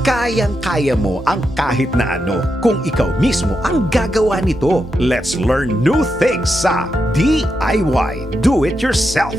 kayang-kaya mo ang kahit na ano kung ikaw mismo ang gagawa nito. Let's learn new things sa DIY Do It Yourself.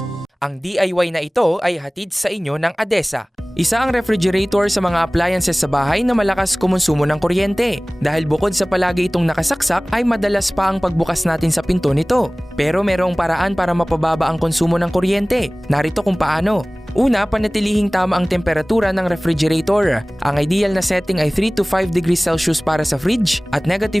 Ang DIY na ito ay hatid sa inyo ng ADESA. Isa ang refrigerator sa mga appliances sa bahay na malakas kumonsumo ng kuryente. Dahil bukod sa palagi itong nakasaksak ay madalas pa ang pagbukas natin sa pinto nito. Pero merong paraan para mapababa ang konsumo ng kuryente. Narito kung paano. Una, panatilihing tama ang temperatura ng refrigerator. Ang ideal na setting ay 3 to 5 degrees Celsius para sa fridge at negative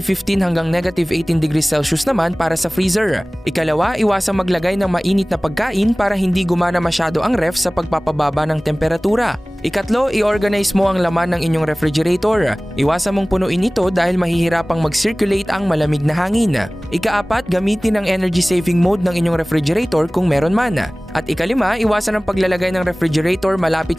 15 hanggang negative 18 degrees Celsius naman para sa freezer. Ikalawa, iwasang maglagay ng mainit na pagkain para hindi gumana masyado ang ref sa pagpapababa ng temperatura. Ikatlo, i-organize mo ang laman ng inyong refrigerator. Iwasan mong punuin ito dahil mahihirapang mag-circulate ang malamig na hangin. Ikaapat, gamitin ang energy saving mode ng inyong refrigerator kung meron man. At ikalima, iwasan ang paglalagay ng refrigerator malapit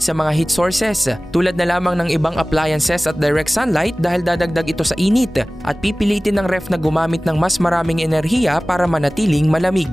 sa mga heat sources tulad na lamang ng ibang appliances at direct sunlight dahil dadagdag ito sa init at pipilitin ng ref na gumamit ng mas maraming enerhiya para manatiling malamig.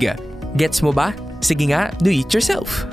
Gets mo ba? Sige nga, do it yourself!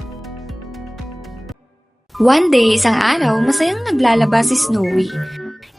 One day, isang araw, masayang naglalaba si Snowy.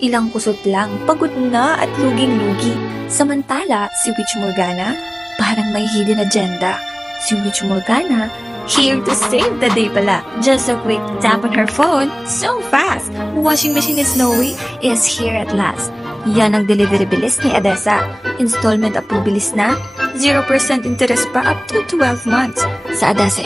Ilang kusot lang, pagod na at luging-lugi. Samantala, si Witch Morgana, parang may hidden agenda. Si Witch Morgana, here to save the day pala. Just a quick tap on her phone, so fast! Washing machine ni Snowy is here at last. Yan ang delivery bilis ni Edessa. Installment approved bilis na, 0% interest pa up to 12 months. Sa Edessa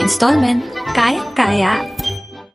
installment, kaya-kaya